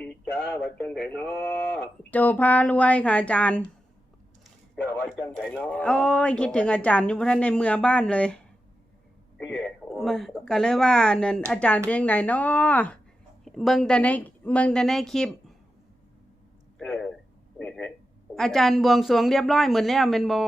ดีจ้าว่าจังไดเนาะโจพารวยค่ะอาจารย์เจ้าว่าจังไดเนาะโอ้ยคิดถึงอาจารย์อยู่บ่ทันในเมืองบ้านเลยพี่โอ้มาก็เลยว่านั่นอาจารย์เป็นจังไดเนาะเบิ่งแต่ในเบิ่งแต่ในคลิป เออนี่ฮะอาจารย์บวงสรวงเรียบร้อยหมดแล้วแม่นบ่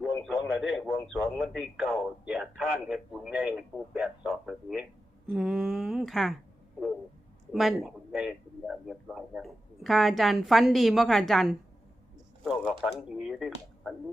บวงสรวงแล้วเด้บวงสรวงวันที่เก้าแจกท่านให้ปุญใหญ่ผู้แปดสอบแบบนี้อืมค่ะ เออ มันปุญใหญ่ปุญญาเรียบร้อยแล้วค่ะอาจารย์ฟันดีบ่ค่ะอาจารย์โตกับฝันดีเด้ฝันดี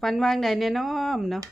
ฟันว่างใดแน่นอนเนาะ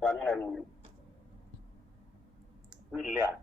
ฝันนั้นขึ้นแรก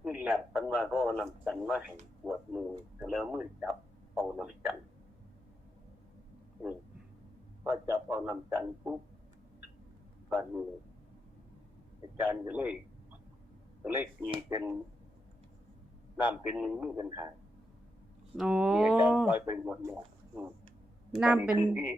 ขึ้นแรกฝันว่าเขาเอาน้ำจันทร์มาให้ปวดมือก็เลยเอามือจับเอาน้ำจันทร์อืมพอจับเอาน้ำจันทร์ปุ๊บบัดนี้อาจารย์ก็เลย ก็เลยตีเป็นน้ำเป็นหนึ่งมือเป็นหายโอ้ที่อาจารย์ปล่อยไปหมดเนี่ยอืมน้ำเป็นวัที่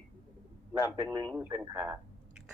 น้ำเป็นหนึ่งมือเป็นหา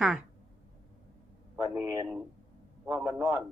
ค่ะ วันนี้ว่ามันนอน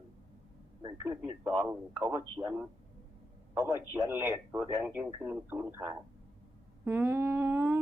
ในคืนที่สองเขามาเขียน เขามาเขียนเลขตัวแดงจึงคือศูนย์หาอืม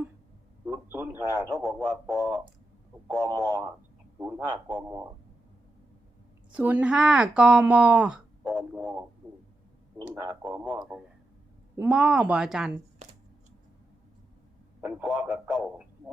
ศูนย์ศูนย์หาเขาบอกว่าปกมศูนย์ห้ากม 05กมกมอืมศูนย์หากมเขาหม้อบ่อาจารย์มันกอกับเก้า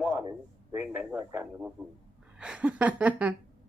ม่อนี่เป็นไหนก็อาจารย์ก็ไม่รู้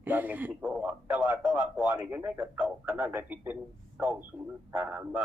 อาจารย์ยังคิดว่าออกแต่ว่าแต่ว่ากอนี่ยังได้กับเก่าขนาดก็สิเป็นเก้าศูนย์หามา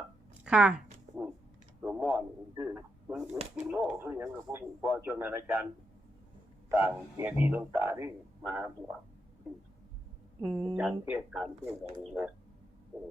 ค่ะอืมตัวหม้อนี่คือมันมันกิโลคือหยังกับพวกพอจนอาจารย์ต่างเดียดีลงตาที่มาบวช อือามจารย์เทศการเทศอะไรนะเออ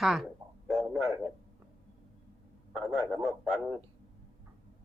ค่ะแต่มากครับแต่มากกับมาฝัน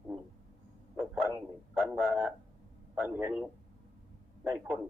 อืมมาฝันนี่ฝันมาฝันเห็นได้พ่น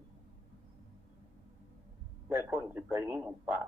ได้พ่นสิไปงูป่า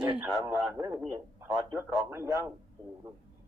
เลยถามว่าเฮ้ยนี่ถอดยศออกหรือยังอืม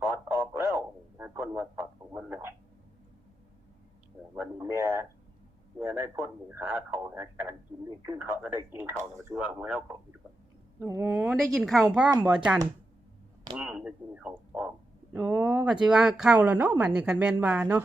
ถอดออกแล้วให้พ่นมาถอดของมันแล้วเออวันนี้แม่ แม่ได้พ่นหาเขาในการกินนี่คือเขาก็ได้กินเขาถือว่าไม่เอาของดีกว่าโอ้ได้กินข้าวพร้อมบ่อาจารย์อืมได้กินเขาพร้อมโอ้ก็สิว่าเข้าแล้วเนาะมันนี่คันแม่นว่าเนาะ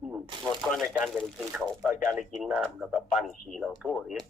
อืมหมดก้อนอาจารย์จะได้กินเขาอาจารย์ได้กินน้ำแล้วก็ปั้นฉี่เราทั่วเลย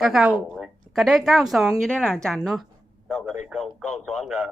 ก็เข้าไงก็ได้92อยู่ได้ล่ะอาจารย์เนาะเราก็ได้เก้าเก้าสอนกับ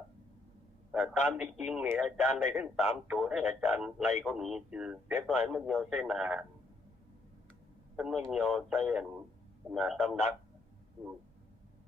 แต่ตามที่จริงเนี่ยอาจารย์ได้ถึงสามตัวให้อาจารย์ไล่เขาหนีคือเด็กน้อยมันเหี่ยวใส่หนามั นไม่เหี่ยวใส่อันหนาตำนักอืม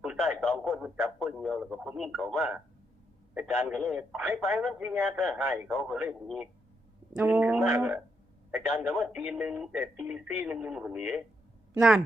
ผู้ชายสองคนมันจับคนเหี่ยวแล้วก็ผู้หญิงเขามาอาจารย์ก็เลยไปไปมันสิงานจะให้เขาก็เลยหนีโอ้ขึ้นมากอะอาจารย์ก็ว่าตีหนึ่งแต่ตีสี่หนึ่งหนึ่งคนนี้นั่น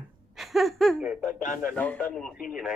เอออาจารย์น่ะเราตั้งหนึ่งสี่ไหน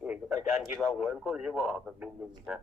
เอออาจารย์คิดว่าหัวมันก็จะบอกกับหนึ่งหนึ่งนะ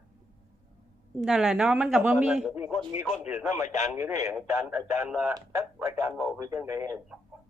นั่นแหละเนาะมันก็บ่มีมีคนมีคนถือน้ำอาจารย์อยู่นี่อาจารย์อาจารย์มาแอ๊ะอาจารย์บอกไปจังไง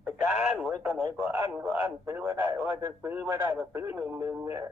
อาจารย์หวยตัวไหนก็อันก็อันซื้อไม่ได้ ว่าจะซื้อไม่ได้ก็ซื้อหนึ่งหนึ่งเนี่ย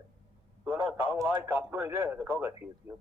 ตัวละสองร้อยกลับด้วยเด้อแต่เขาก็ถืออยู่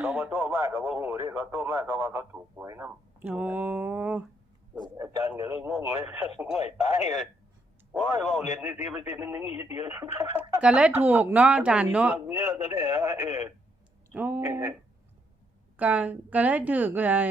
เขามาโต้มากกับว่าหูที่เขาโต้มากเขาว่าเขาถูกหวยน้ำโอ้อาจารย์เดี๋ยวเลยงงเลยห่วยตายเลยโอ้ยว่าเรียนดีๆไปสิมันนี่เดียวก็เลยถูกเนาะอาจารย์เนาะเนี่ยเราจะได้เหรอเออโอ้ก็ก็เลยถูกเอ่อ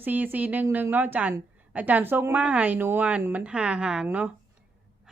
11441เนาะอาจารย์ อาจารย์ส่งมาให้หนูอันมันห้าหางเนาะ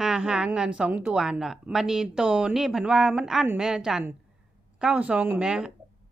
ห้าหางอันสองตัวอันน่ะบัดนี้โตนี่เพิ่นว่ามันอั้นแม่อาจารย์92แม่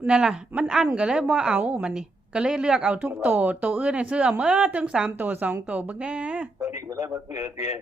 นั่นล่ะ มันอั้นก็เลยบ่เอามันนี่ก็เลยเลือกเอาทุกโตโตอื่นให้ซื้อเอาหมดถึงสามโตสองโตเบิ่งแหน่ตอนนี้ก็ได้มาเสือเตีย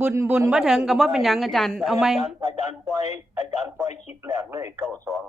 บุญบุญบ่ถึงก็บ่เป็นหยังอาจารย์เอาไหมอาจารย์ปล่อยอาจารย์ปล่อยคลิปแรกเลยเก้าสอง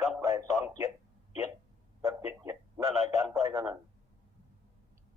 กับไปสองเจ็ดเจ็ดกับเจ็ดเจ็ดนั่นอาจารย์ปล่อยเท่านั้น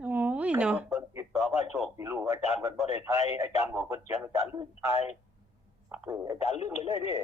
โอ้ยเนาะเพิ่นติดต่อว่าโชคดีลูกอาจารย์เพิ่นบ่ได้ไทยอาจารย์บอกเพิ่นเขียนอาจารย์ลืมไทยเอออาจารย์ลืมไปเลยดิ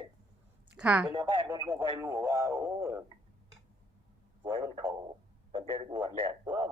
ค่ะเป็นแม่มันก็ไปรู้ว่า โอ้ยหวยมันเขามันจะงวดแรกว่า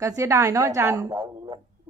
ก็เสียดายเนาะอาจารย์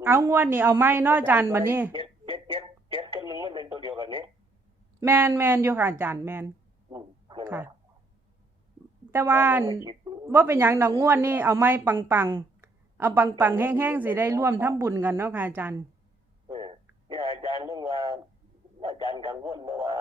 เอางวดนี้เอาไหมเนาะอาจารย์บัดนี้เจ็ดเจ็ดเจ็ดเจ็ดกันหนึ่งมันเป็นตัวเดียวกันนี้แมนแมนอยู่ค่ะอาจารย์แมนอืมนั่นแหค่ะละแต่ว่า บ่เป็นหยังดอกงวดนี้เอาไหมปังๆ เอาปังๆแห้งๆสิได้ร่วมทำบุญกันเนาะค่ะอาจารย์ เออเนี่ยอาจารย์ต้องย์กังวลเพราะว่า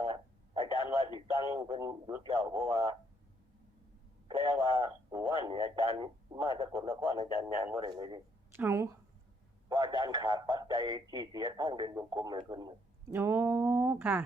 อาจารย์ว่าสิตั้งเป็นหยุดแล้วเพราะว่าแค่ว่าหัวนี่อาจารย์มาสกลนครอาจารย์ยางบ่ได้เลยดิเอาเพราะอาจารย์ขาดปัจจัยที่เสียทางเดินจงกรมให้เพิ่นน่ะโอ้ค่ะ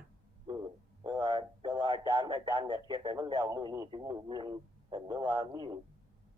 อือเพราะว่าแต่ว่าอาจารย์อาจารย์เนี่ยเทียบไปมันแล้วมื้อนี้ถึงมื้ออื่นเห็นว่า มี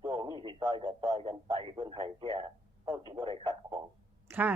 โยมีสิซอยกับซอยกันไปเพิ่นให้แค่เฮาสิบ่ได้ขัดของ ค่ะ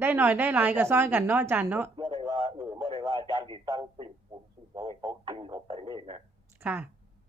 ได้หน่อยได้หลายก็ซอยกันเนาะอาจารย์เนาะบ่ได้ว่าเออบ่ได้ว่าอาจารย์สิสั่งซื้อปุ๋ยซื้อของให้เขากินเข้าไปเลยนะค่ะ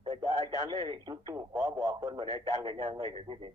แต่อาจารย์อาจารย์เลยจุดตู้ขอบอกเพิ่นว่าอาจารย์ก็ยังไม่ได้ที่นี่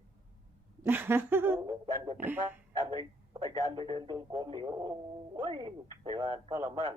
อาจารย์ก็มาอาจารย์ไปอาจารย์ไปเดินจงกรมนี่โอ้ยไม่ว่าทรมาน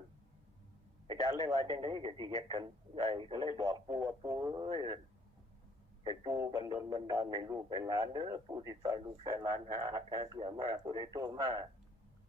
อาจารย์เลยว่าจังได๋ก็สิเฮ็ดกันไอ้ก็เลยบอกปู่ว่าปู่เอ้ย ให้ปู่บันดลบันดาลให้ลูกให้หลานเด้อปู่สิซอยลูกซอยหลานหาอาหารเพื่อมาผู้ใดโตมา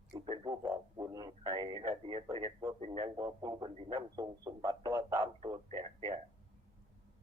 สิเป็นผู้บอกบุญให้ถ้าสิเฮ็ดบ่เฮ็ดบ่เป็นยังบ่ปู่เพิ่นสินำส่งสมบัติตัวสามตัวแตกเนี่ย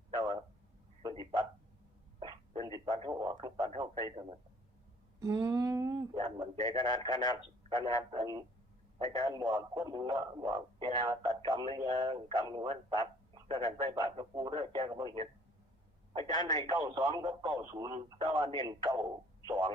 แต่ว่าปฏิบัติปฏิบัติเท่าออกคือปันเท่าใครเท่านั้นอืมยานมันใจขนาดขนาดขนาดอันอาจารย์บอกคนหนึ่งว่าบอกแกตัดกรรมหรือยังกรรมหรือว่าตัดถ้ากันใส่บาตรพระครูเด้อแกก็ไม่เห็น อาจารย์ในเก้าสองกับเก้าศูนย์แต่ว่าเน้นเก้าสอง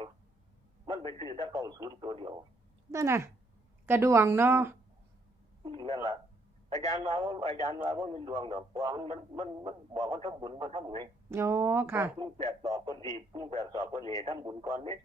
มันไปซื้อแต่เก้าศูนย์ตัวเดียวนั่นน่ะ กระดวงเนาะนั่นแหละอาจารย์ว่าว่าอาจารย์ว่าว่ามันดวงดอกเพราะว่ามันมันมันบอกว่าทำบุญมันทำไงโอ้ค่ะผู้แบบสอบคนดีผู้แบบสอบคนเหทำบุญก่อนนี่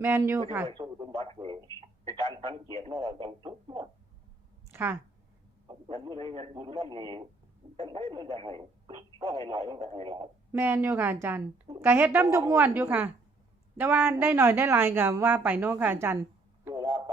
แมนอยู่ค่ะไม่ได้ส่งสมบัติเลยเป็นการสังเกตเมื่อเราจังทุกเมื่อค่ะมันไม่ได้เงินบุญนั่นนี่ เป็นได้มันจะให้ก็ให้หน่อยมันจะให้หน่อยแมนอยู่ค่ะอาจารย์ก็เฮ็ดน้ำทุกงวดอยู่ค่ะ แต่ว่าได้หน่อยได้หลายก็ว่าไปเนาะค่ะอาจารย์เวลาไป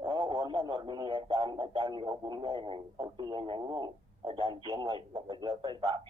เออโอนด้านหนดมีอาจารย์อาจารย์เขาบุญได้ให้เขาตีอย่างนี้อาจารย์เขียนไว้แล้วก็เยอะไปบาท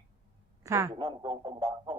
ค่ะนั่นตรงสมบัติเขา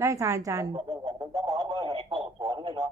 ได้ค่ะอาจารย์มันก็บอกว่าให้เข้าสวนเลยเนาะ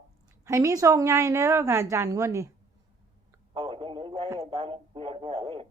ให้มีทรงใหญ่เด้อค่ะอาจารย์งวดนี้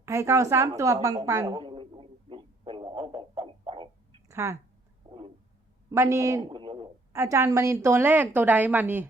ให้เข้าสามตัวปังเป็นหลังปังปังๆค่ะบัดนี้อาจารย์บัดนี้ตัวเลขตัวใดบัดนี้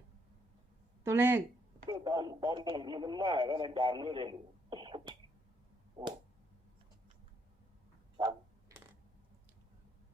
ตัวเลขคือตอนตอนนี้ที่มันมาก็อาจารย์ไม่ได้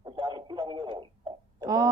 อาจารย์เที่ยงนี่อ๋อ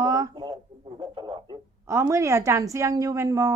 ดูได้ตลอดที่อ๋อมื้อนี้อาจารย์เสียงอยู่แม่นบ่อ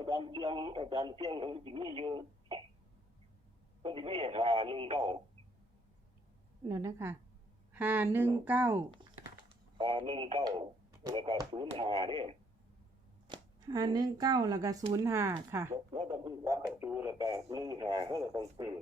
าจารย์เที่ยงอาจารย์เที่ยงเขาจะมีอยู่เขาจะมีหาหนึ่งเก้าเดี๋ยวนะคะ519หาหนึ่งเก้าแล้วก็ศูนย์หาเนี่ย519แล้วก็05ค่ะแล้วก็มีวัดประตูแล้วก็หนึ่งหาเขาเลยต้องซื้อ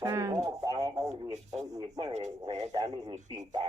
เอาตาเอาหีบเอาหีบไม่ให้อาจารย์นี่หีบปีตา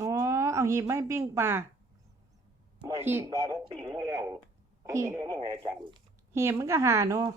อ๋อเอาหีบไม้ปิ้งปลาไม่ปีตาเขาปีให้แล้ว เขาไม่ได้มาให้อาจารย์หีบมันก็หาเนาะ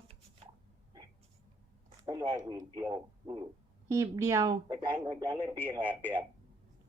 เขามาหีบเดียวอืมหีบเดียวอาจารย์อาจารย์เล่นปีหาแปด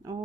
อ๋อ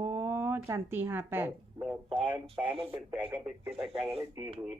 อาจันตีห้าแปดแล้วตาตามันเป็นแปดก็เป็นเจ็ดอาจารย์เล่นตีหีบ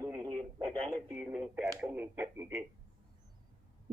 หนึ่งหีบอาจารย์เล่นตีหนึ่งแปดก็หนึ่งเจ็ดอีกที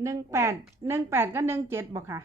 หนึ่งแปดหนึ่งแปดก็หนึ่งเจ็ดบอกค่ะ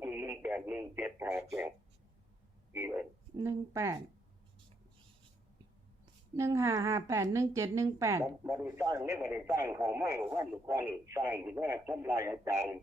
หนึ่งแปดหนึ่งเจ็ดหาแปดดีเลยหนึ่งแปด หนึ่งห้าห้าแปดหนึ่งเจ็ดหนึ่งแปดมาได้สร้างเนี่ยมาได้สร้างของมากว่าหนึ่งคนสร้างที่ว่าทำลายอาจารย์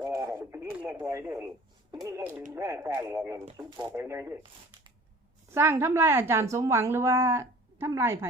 ก็ยิ่งมาบ่อยเนี่ยยิ่งมาดึงหน้าสร้างว่ามันทุกข์ไปไหนเนี่ยสร้างทำลายอาจารย์สมหวังหรือว่าทำลายไผ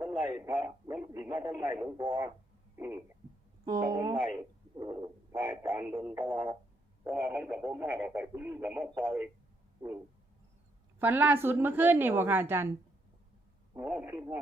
ทำลายพระมันดีมาทำลายหลวงพ่ออืมโอ้ทำลายเออพระอาจารย์โดนตาตามันกับผมมากแต่ที่นี่กับมาซอยอืมฝันล่าสุดเมื่อคืนนี่บอกค่ะอาจารย์ ว่าขึ้นว่า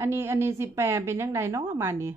อันนี้อันนี้สิแปลเป็นยังไงเนาะมานี่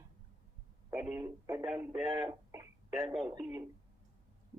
ตอนนี้อาจารย์แต่แต่เก้าสี่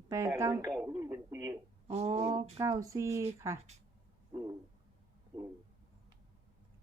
แปลแต่เก้าเก้าที่เป็นสี่อ๋อเก้าสี่ค่ะอืมอืม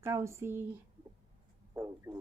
เก้าสี่เก้าสี่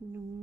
อืม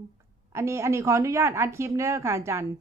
อันนี้อันนี้ขออนุญาตอัดคลิปเด้อค่ะอาจารย์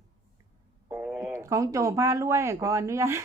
เออของโจพารวยขออนุญาต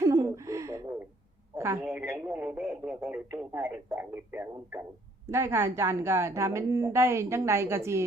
ค่ะเอออย่างนู้นเด้อเพื่อเขาได้เจ้าผ้าได้สั่งได้แจงเหมือนกันได้ค่ะอาจารย์ก็ถ้ามันได้จังใดก็สิ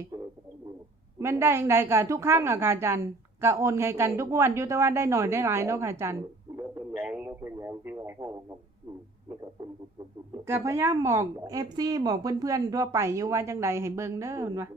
แมันได้จังใดก็ทุกครั้งอะค่ะอาจารย์ก็โอนให้กันทุกงวันอยู่แต่ว่าได้หน่อยได้หลายเนาะค่ะอาจารย์บ่เป็นหยังบ่เป็นหยังที่ว่าเฮามันอืมมันก็เป็นบุญเป็นบุญก็พยายามบอก FC บอกเพื่อนๆทั่วไปอยู่ว่าจังใดให้เบิ่งเด้อเพิ่นว่า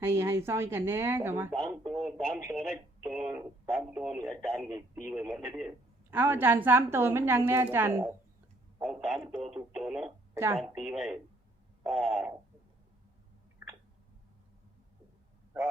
ให้ให้ให้ซอยกันแหน่ก็ว่าสามตัวสามตัวให้ตัวสามตัวนี่อาจารย์ก็ตีไว้หมดเลยดิ เอาอาจารย์สามตัวมันยังแน่อาจารย์เอาสามตัวทุกตัวเนาะอาจ้ะจารย์ตีไว้อ่าก็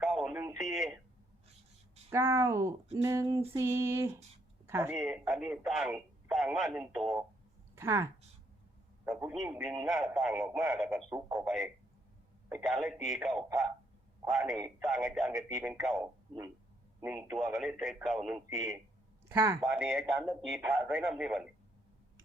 เก้าหนึ่งสี่เก้าหนึ่งสี่อัค่ะนนี้อันนี้สร้างสร้างมาหนึ่งตัวค่ะแต่ผู้ยิ่งดึงหน้าสร้างออกมาแล้วก็ซุกเข้าไปอาจารย์เลยตีเก้าพระพระนี่สร้างอาจารย์ก็ตีเป็นเก้าอืมหนึ่งตัวก็เลยใส่เก้าหนึ่งสี่ ค่ะ บาดนี้อาจารย์ต้องตีพระใส่น้ำที่บัดนี้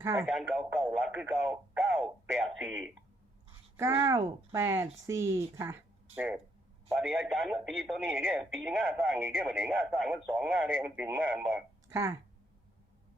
ค่ะอาจารย์เก้าเก้าหลักคือเก้าเก้าแปดสี่เก้าแปดสี่ค่ะเนี่ยบาดนี้อาจารย์มาตีตัวนี้เนี่ยตีง่าสร้างอีกเนี่ยบัดนี้ง่าสร้างมันสองง่าเนี่ยมันดึงมามาค่ะ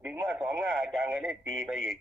ดึงมาสองง่าอาจารย์ก็ได้ตีไปอีก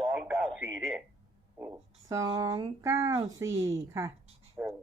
สองเก้าสี่ดิอืมสองเก้าสี่ค่ะเออ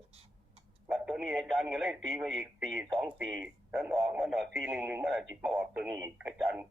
บัดตัวนี้อาจารย์ก็เลยตีไปอีกสี่สองสี่ นั้นออกมันออกสี่หนึ่งหนึ่งมันอาจจิตมาออกตัวนี้อาจารย์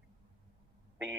ตี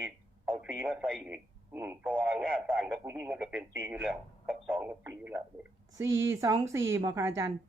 เอาสี่มาใส่อีก อืมเพราะว่าง่าสร้างกับผู้หญิงมันก็เป็นสี่อยู่แล้ว กับสองกับสี่อยู่แล้วเนี่ยสี่สองสี่บอกค่ะอาจารย์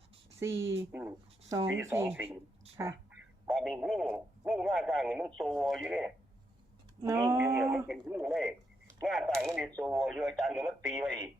สี่อืมสองสี่สองสี่สี่ค่ะบาดนี้หู้หู้ง่าสร้างนี่มันโซอยู่เนี่ยโอ้หู้เนี่ยมันเป็นหู้เลยง่าสร้างมันนี่โซอยู่อาจารย์ก็มาตีไว้อีก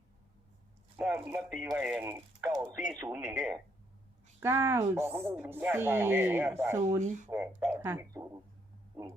มามาตีไว้เก้าสี่ศูนย์นี่เนี่ย เก้าบอกผู้หญิงง่าสสี่ร้างเนี่ยง่าสร้างศูนย์เออเก้าสี่ศูนย์อืม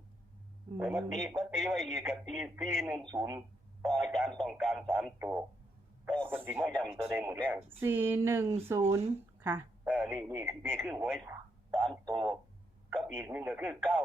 อืแต่มันมตีมันตีไว้อีกกับตีสี่หนึ่งศูนย์พออาจารย์ต้องการสามตัวก็เป็นตีมาย้ำตัวในหมดแล้วสี่หนึ่งศูนย์ค่ะ เออนี่นี่นี่คือหวยสามตัวก็อีกหนึ่งก็คือเก้า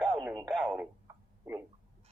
เก้าหนึ่งเก้านี่อืม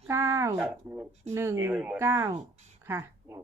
เก้าสามตัวหนึ่งเก้าค่ะ อืม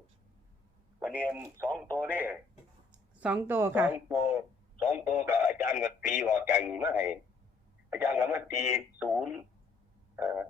วันนี้สองตัวนี่สองตัวสอค่ะ งตัว สองตัวกับอาจารย์ก็ตีออกจากนี้มาให้อาจารย์ก็มาตีศูนย์เอ่อ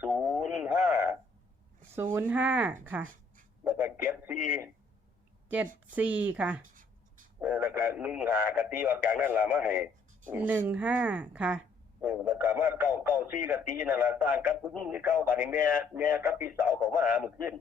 ศูนย์ห้าศูนย์ห้าค่ะ แล้วก็เจ็ดสี่เจ็ดสี่ค่ะเออแล้วก็หนึ่งหากะตีออกจากนั่นละมาให้หนึ่งห้าค่ะเออแล้วก็มาเก้าเก้าสี่กะตีนั่นละสร้างกับผู้หญิงที่เก้าบาดนี้แม่แม่กับพี่สาวเขามาหาเมื่อคืน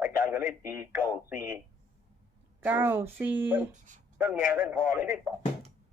อาจารย์ก็เลยตีเก้าสี่เก้า สี่ตั้งแม่ตั้งพอเลยได้ปะ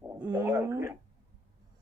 อืมแต่ว่าคือ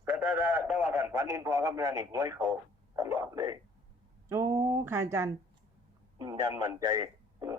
แต่ถ้าถ้าถ้าว่ากันฝันเห็นพอกับแม่นี่หวยเขาตลอดเลยโอ้ค่ะอาจารย์อืมยันมั่นใจเออ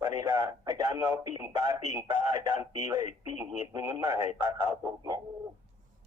วันนี้ละอาจารย์เอาปิ้งปลาปิ้งปลาอาจารย์ตีไว้ปิ้งหีบหนึงมันมาให้ปลาขาวตัวโน้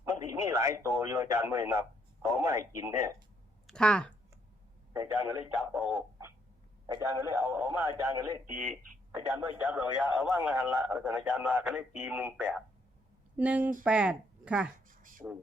มันสิมีหลายตัวอยู่อาจารย์ไม่นับเขามาให้กินเนี่ยค่ะอาจารย์ก็เลยจับเอาอาจารย์ก็เลยเอาเอามาอาจารย์ก็เลยตี อาจารย์ไม่จับเราอย่าเอาว่างมาหันละเอาแต่อาจารย์มาก็เลยตีหนึ่งแปดหนึ่งแปดค่ะอืม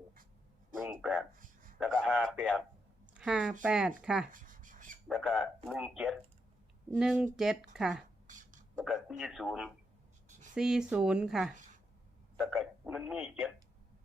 หนึ่งแปดแล้วก็ห้าแปดห้าแปดค่ะ แล้วก็หนึ่งเจ็ดหนึ่งเจ็ดค่ะ แล้วก็สี่ศูนย์สี่ศูนย์ค่ะ แล้วก็มันมีเจ็ด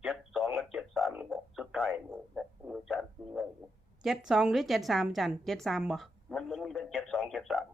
เจ็ดสองกับเจ็ดสามนี่แหละสุดท้ายนี่นะมีอาจารย์ตีไว้นี่เจ็ดสองหรือเจ็ดสามอาจารย์เจ็ดสามบ่มันมันมีทั้งเจ็ดสองเจ็ดสาม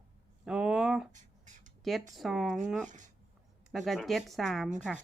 อ๋อ เจ็ดสองเนาะแล้วก็เจ็ดสามค่ะ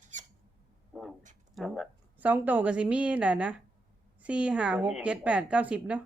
อืมนั่นแหละสองตัวก็สิมีแหละนะสี่ห้าหกเจ็ดแปดเก้าสิบเนาะ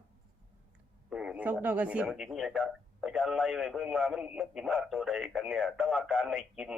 อืมนี่สองตัวกับสิบ นี่แหละมันสิมีอาจารย์อาจารย์ไล่ไปเพิ่งมามันมันสิมาตัวใดกันเนี่ย แต่ว่าการไม่กิน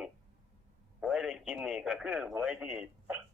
หวยได้กินนี่ก็คือหวยที่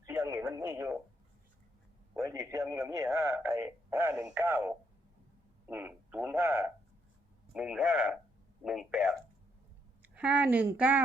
เสียงนี่มันมีอยู่หวยที่เสียงก็มีห้าไอ้ห้าหนึ่งเก้าอืมศูนย์ห้าหนึ่งห้าหนึ่งแปด ห้าหนึ่งเก้า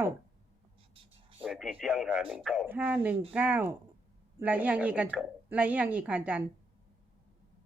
เออที่เสียงหาหนึ่งเก้าห้าหนึ่งเก้าอะไรอย่างอีกกันอะไรอย่างอีกค่ะอาจารย์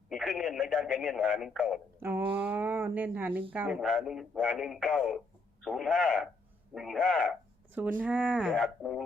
มีขึ้นเงินอาจารย์จะเงินหาหนึ่งเก้าอ๋อเน้นหาหนึ่งเก้าเงินหาหนึ่งหาหนึ่งเก้าศูนย์ห้าหนึ่งห้าศูนย์ห้าแปดหนึ่ง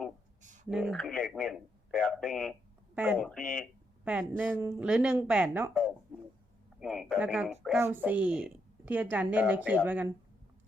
หนึ่งคือเลขเงินแปดหนึ่งแปเก้าดสี่แปดหนึ่งหรือหนึ่งแปดเนาะเก้าสี่อืมปดแล้วก็หนึ่งแปดเก้าสี่ที่อาจารย์เน้นเลยขีดไว้กัน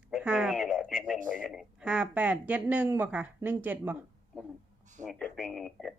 เจ็ดหนึ่งนี่แหละที่เน้นไว้อย่างนี้ห้าแปดเจ็ดหนึ่งบ่ค่ะหนึ่งเจ็ดบ่อืมอืมเจ็ดหนึ่งเจ็ด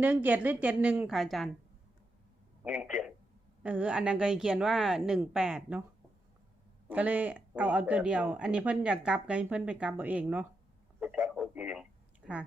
หนึ่งเจ็ดหรือเจ็ดหนึ่งค่ะอาจารย์หนึ่งเจ็ดเออ อันนั้นก็เขียนว่าหนึ่งแปดเนาะก็เลยเอาเอาตัวเดียว อันนี้เพิ่นอยากกลับกันเพิ่นไปกลับเอาเองเนาะไปครับโอเคค่ะ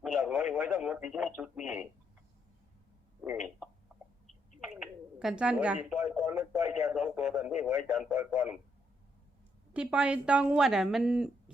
เวลาไว้ไว้ต้องวัดที่ใช้ชุดนี้อืมกันสั้นกะไว้ที่ปล่อยก่อนไม่ปล่อยแค่สองตัวตอนนี้ไว้อาจารย์ปล่อยก่อน ที่ปล่อยต้องงวดอะ มัน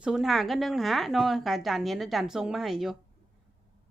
ศูนย์หาก็หนึ่งหาเนาะค่ะอาจารย์เห็นอาจารย์ส่งมาให้อยู่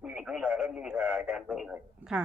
มีข้างหน้าก็มีหาอาจารย์ต้องให้ค่ะ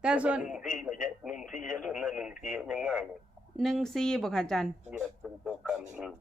แต่ส่วนหนึ่งสี่ไม่ใช่หนึ่งสี่จะเลื่อนนะหนึ่งสี่ยังง่ายเลยหนึ่งซีบ่ค่ะอาจารย์เหยียดเป็นตัวกันอืม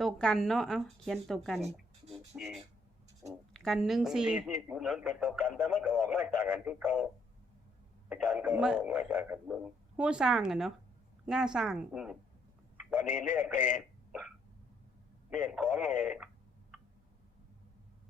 ตัวกันเนาะเอ้าเขียนตัวกันหนึ่งสี่กันหนึ่งหนึ่งซีสี่ที่อยู่นั้นเป็นตัวกันแต่มันก็ออกมาจากกันที่เขาอาจารย์ก็ออกมาจากกันมึงผู้สร้างอะเนาะง่าสร้างอืมวันนี้เรียกไอ้ เรียกของไอ้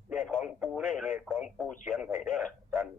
เรียกของปูได้เลยของปูเขียนให้เด้ออาจารย์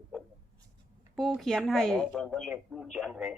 ปูเขียนให้ของเพิ่นก็เรียกปูเขียนให้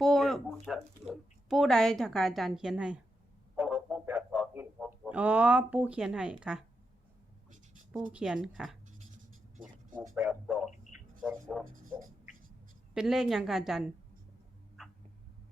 ปูเรียกปูเขียนปูใดจ้ะค่ะอาจารย์เขียนให้เพราะว่าปูแบบต่อที่ผมอ๋อปูเขียนให้ค่ะ ปูเขียนค่ะ ปูแบบต่อต้นต้นเป็นเลขหยังค่ะอาจารย์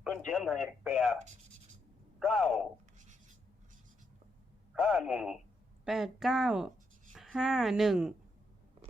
เพิ่นเขียนให้แปดเก้า ห้าหนึ่งแปดเก้าห้าหนึ่ง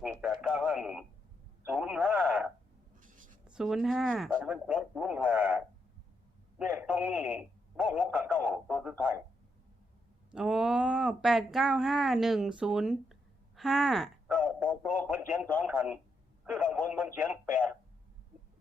หนึ่งแปดเก้าห้าหนึ่งศูนย์ห้าศูนย์ห้าแต่เป็นเขียนศูนย์ห้าเลขตรงนี้บ่หกกับเก้าตัวสุดท้ายอ๋อแปดเก้าห้าหนึ่งศูนย์ห้าก็ตัวโตเพิ่นเขียนสองคัน คือข้างบนเพิ่นเขียนแปด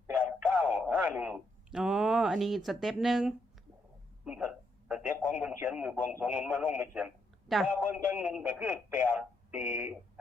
แปดเก้าห้าหนึ่งอ๋อ อันนี้สเต็ปหนึ่งนี่ก็ สเต็ปของเพิ่นเขียนมือบวงสรวงมันมาลงไปเขียนจ้ะถ้าเบิ่งจังหนึ่งก็คือแปดสี่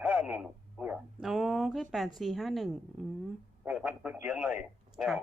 ห้าหนึ่งเนี่ยอ๋อคือแปดสี่ห้าหนึ่งอืมเออเพิ่นเพิ่นเขียนเลยแล้ค่ะว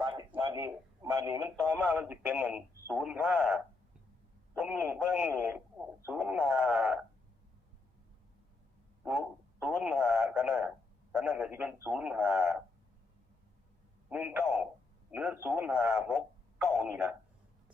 มานี่มานี่มานี่มันต่อมามันสิเป็นเหมือนศูนย์ห้าตรงนี้เบิ่งนี่ศูนย์ห้าศูนย์ห้ากันนะกันนั่นก็สิเป็นศูนย์ห้าหนึ่งเก้าหรือศูนย์ห้าหกเก้านี่นะ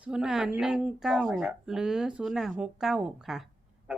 ศูนย์ห้าหนึ่งเก้าหรือศูนย์ห้าหกเก้าค่ะ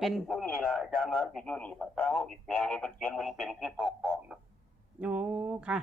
เป็นอยู่นี่ล่ะอาจารย์นะสิอยู่นี่ล่ะถ้าเฮาสิแปลให้มันเขียนมันเป็นคือตัวปลอมนะโอ้ค่ะ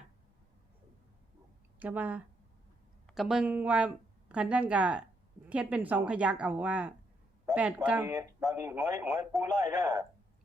ก็ว่าก็เบิ่งว่าคันนั้นก็เทียบเป็นสองขยักเอาว่า แปดเก้าบดนี้บาดนี้หวยหวยปูไล่นะ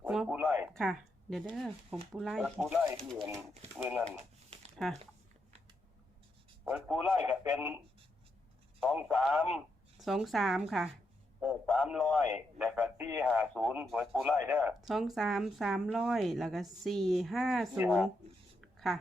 หวยปูไล่ค่ะ เดี๋ยวเด้อผมปูไล่หวยปูไล่ที่เห็นเรื่องนั้นค่ะ หวยปูไล่ก็เป็น สองสามสองสามค่ะเออสามร้อยแล้วก็สี่ห้าศูนย์หวยปูไล่เด้อสองสามสามร้อยแล้วก็สี่ห้าศูนย์ค่ะ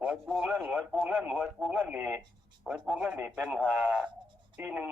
หวยปูเงินหวยปูเงินหวยปูเงินนี่หวยปูเงินนี่เป็นหาที่หนึ่ง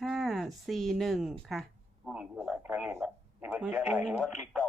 ห้าสี่หนึ่งค่ะ อืมนี่แหละแค่นี้แหละที่เป็นหวยเขียนปูให้เงินวันที่เก้า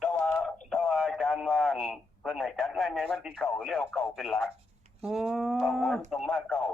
แต่ว่าแต่ว่าอาจารย์ว่าอั่นเพิ่นให้จัดงานในวันที่เก้าเรียกเก้าเป็นหลักโอ้บางวันต้องมาเก้า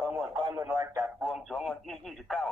บางวันก่อนมันว่าจัดบวงสรวงวันที่ยี่สิบเก้า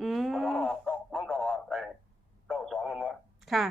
อืมันก็มออกเก้ามันก็ออกไอ้เก้าสองมันวะค่ะ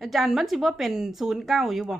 อาจารย์มันสิบ่เป็นศูนย์เก้าอยู่บ่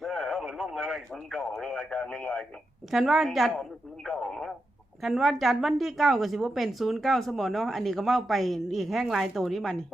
เออเขาเป็นลูกไม่ไว้ศูนย์เก้าเอออาจารย์ยังไงอยู่คันว่าจัดศูนย์เก้าเนอะคันว่าจัดวันที่เก้าก็สิบ่เป็นศูนย์เก้าสมอเนาะอันนี้ก็เว้าไปอีกแห้งหลายตัวนี่บัดนี้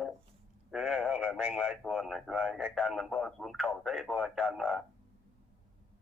เออเขาก็แม่งหลายตัวนะว่าอาจารย์มันบ่ศูนย์เก้าได้บ่อาจารย์ว่า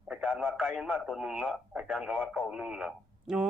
อาจารย์ว่าไก่มันมาตัวหนึ่งเนาะอาจารย์ก็ว่าเก้าหนึ่งเนาะโอ้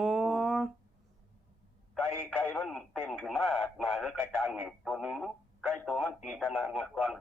ไก่ไก่มันเต็มขึ้นมาหนาแล้วอาจารย์นี่ตัวหนึ่งไก่ตัวมันตีขนาดเมื่อก่อน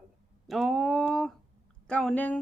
โอ้เก้าหนึ่ง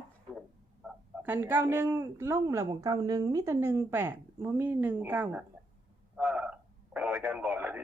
คันเก้าหนึ่งลงแล้วบ่เก้าหนึ่งมีแต่หนึ่งแปดบ่มีหนึ่งเก้าอ่าเอออาจารย์บอกเลยดิ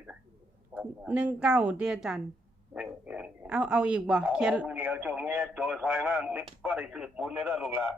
หนึ่งเก้าเดียอาจารย์ เออเออเอาเอาอีกบ่เอาเขียนเดียวช่วงนี้โจยซอยมานี่ก็ได้ซื้อปูนในเด้อลูกหล่ะ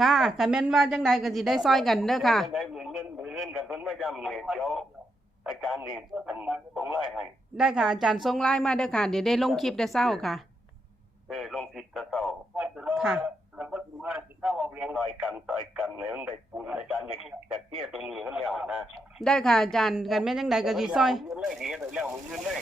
ค่ะคันแม่นว่าจังใดก็สิได้ซอยกันเด้อค่ะได้เหมือนเงินเหมือนเงินกันเพิ่นไม่จำนี่เดี๋ยวอาจารย์นี่อันส่งไล่ให้ได้ค่ะอาจารย์ส่งไลน์มาเด้อค่ะเดี๋ยวได้ลงคลิปได้เศร้าค่ะเออลงผิดกระเซาค่ะแล้วก็ดูว่าสิเข้าเอาเรียงหน่อยกันต่อยกันเนี่ยมันได้ปูนอาจารย์อยากอยากเที่ยวตรงนี้นั่นแล้วนะได้ค่ะอาจารย์กันแม่นจังใดก็สิซอยยืนเลยเฮ็ดได้แล้วมึงยืนเลย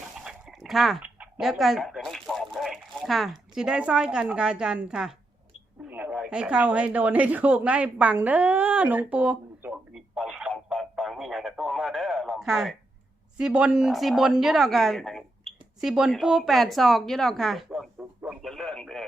ค่ะ เดี๋ยวกันแต่มันสอนเลยค่ะสิได้ซอยกันค่ะอาจารย์ค่ะ ให้เข้าให้โดนให้ถูกนะให้ปังเด้อหลวงปู่โชคดีปังปังปังปังมีหยังก็โทรมาเด้อลำค่ะไปสิบนสิบนอยู่ดอกค่ะสิบนปูแปดศอกอยู่ดอกค่ะร่วมทุกข์ร่วมเจริญเด้อ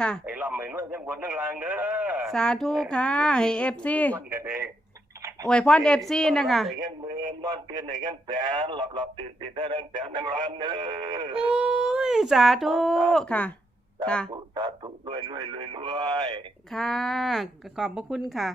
ค่ะไอ้ลำไอ้นวดทั้งบนทั้งล่างเด้อสาธุค่ะให้เอฟซีคนก็ได้ อวยพรเอฟซีนะคะได้เงินหมื่นนอนตื่นได้เงินแสนหลับหลับตื่นตื่นได้เงินแสนทั้งล้านเด้อโอ้ยสาธุค่ะค่ะ สาธุสาธุรวยรวยรวยรวยค่ะ ขอบพระคุณค่ะ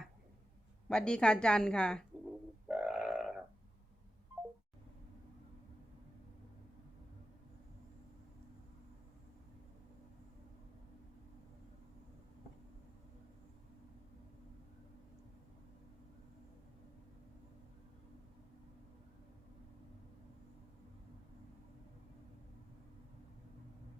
สวัสดีค่ะอาจารย์ค่ะเ